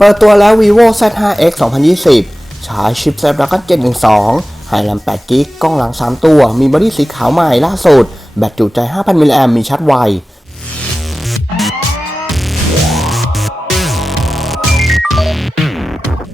เปิดตัวแล้ว vivo Z5X 2020 ฉายชิป Snapdragon 712ไฮแรม8กิกกล้องหลัง 3 ตัว มีบอดี้สีขาวใหม่ล่าสุด แบตจุใจ 5,000มิลลิแอมมีชาร์จไว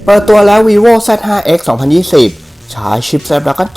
เปิดตัวแล้ว vivo Z5X 2020 ฉายชิป Snapdragon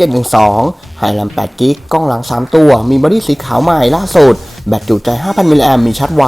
712ไฮแรม8กิกกล้องหลัง 3 ตัว มีบอดี้สีขาวใหม่ล่าสุด แบตจุใจ 5,000มิลลิแอมมีชาร์จไว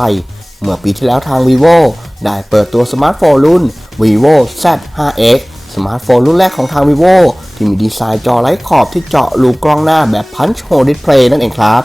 เมื่อปีที่แล้วทาง vivo ได้เปิดตัวสมาร์ทโฟนรุ่น vivo Z5X สมาร์ทโฟนรุ่นแรกของทาง vivo ที่มีดีไซน์จอไร้ขอบที่เจาะรูกล้องหน้าแบบ punch hole display นั่นเองครับ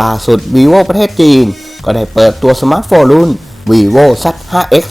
ล่าสุด vivo ประเทศจีน ก็ได้เปิดตัวสมาร์ทโฟนรุ่น vivo Z5X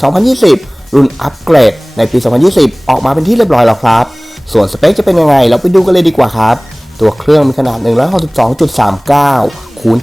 2020 รุ่นอัปเกรดในปี 2020 ออกมาเป็นที่เรียบร้อยแล้วครับ ส่วนสเปคจะเป็นยังไง เราไปดูกันเลยดีกว่าครับ ตัวเครื่องมีขนาด 162.39 คูณ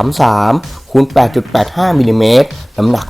77.33 คูณ 8.85 มิลลิเมตร น้ำหนัก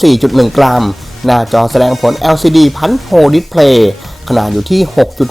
204.1 กรัม หน้าจอแสดงผล LCD พันโฮดิสเพลย์ขนาดอยู่ที่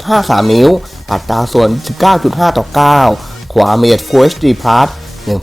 6.53 นิ้ว อัตราส่วน 19.5 ต่อ 9 ความละเอียด Full HD Plus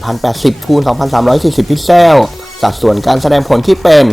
1080คูณ2340 พิกเซล สัดส่วนการแสดงผลที่เป็น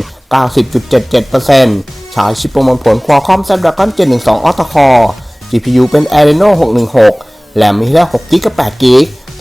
90.77%ฉายชิปประมวลผล Qualcomm Snapdragon 712 Octa Core GPU เป็น Adreno 616 แรมมีให้ได้6 g กับ8 g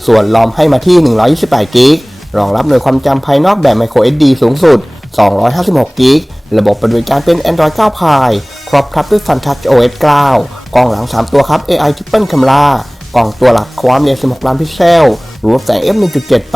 ส่วนรอมให้มาที่ 128 g รองรับหน่วยความจำภายนอกแบบ Micro SD สูงสุด 256 g ระบบปฏิบัติการเป็น Android 9 Pie ครอบครัดด้วย FunTouch OS 9 กล้องหลัง 3 ตัวครับ AI Triple Camera กล้องตัวหลักความละเอียด16 ล้านพิกเซลรวมแสง f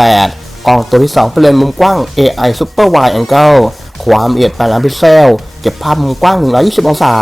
1.78 กล้องตัวที่ 2 เป็นเลนส์มุมกว้าง AI Super Wide Angle ความละเอียด8ล้านพิกเซล เก็บภาพมุมกว้าง 120 องศา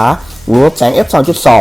รวมแสง f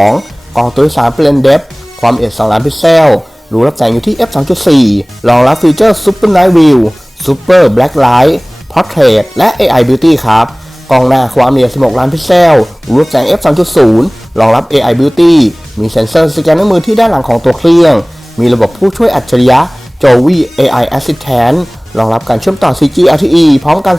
2.2 กล้องตัวที่ 3 เป็นเลนส์ Depth ความละเอียด2ล้านพิกเซลรูรับแสงอยู่ที่ f 2.4รองรับฟีเจอร์ Super Night View Super Black Light Portrait และ AI Beauty ครับ กล้องหน้าความละเอียด 16 ล้านพิกเซลรูรับแสง f 2.0รองรับ AI Beauty มีเซ็นเซอร์สแกนนิ้วมือที่ด้านหลังของตัวเครื่อง มีระบบผู้ช่วยอัจฉริยะ Jovi AI Assistant รองรับการเชื่อมต่อ 4G LTE พร้อมกัน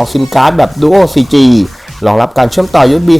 2 ซิมการ์ดแบบ Dual 4G รองรับการเชื่อมต่อ USB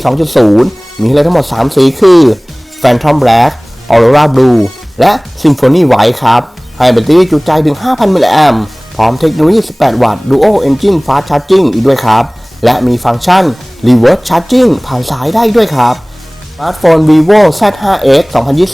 2.0 มีให้เลือกทั้งหมด 3 สีคือ Phantom Black Aurora Blue และ Symphony White ครับ ให้แบตเตอรี่จุใจถึง 5,000มิลลิแอมพร้อมเทคโนโลยี 18 วัตต์ Dual Engine Fast Charging อีกด้วยครับ และมีฟังก์ชัน Reverse Charging ผ่านสายได้ด้วยครับ สมาร์ทโฟน vivo Z5X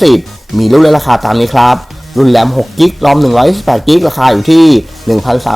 2020 มีรุ่นและราคาตามนี้ครับ รุ่นแรม6 g b รอม 128 g b ราคาอยู่ที่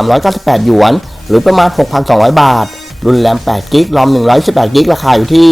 1,398 หยวน หรือประมาณ 6,200 บาท รุ่นแรม8 g b รอม128 g b ราคาอยู่ที่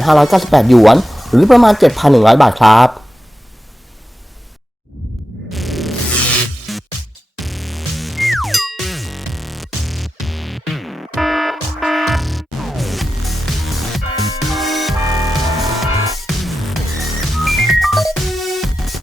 1,598 หยวน หรือประมาณ 7,100 บาทครับ